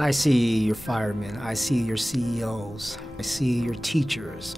I see your firemen, I see your CEOs, I see your teachers,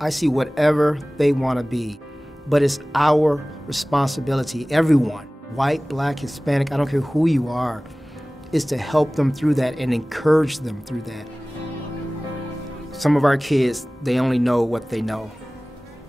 I see whatever they want to be. But it's our responsibility, everyone, white, black, Hispanic, I don't care who you are, is to help them through that and encourage them through that. Some of our kids, they only know what they know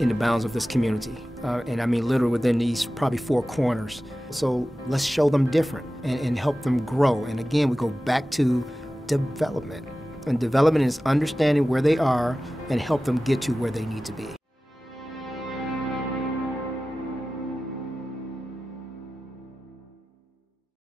in the bounds of this community. Uh, and I mean literally within these probably four corners. So let's show them different and, and help them grow. And again, we go back to development. And development is understanding where they are and help them get to where they need to be.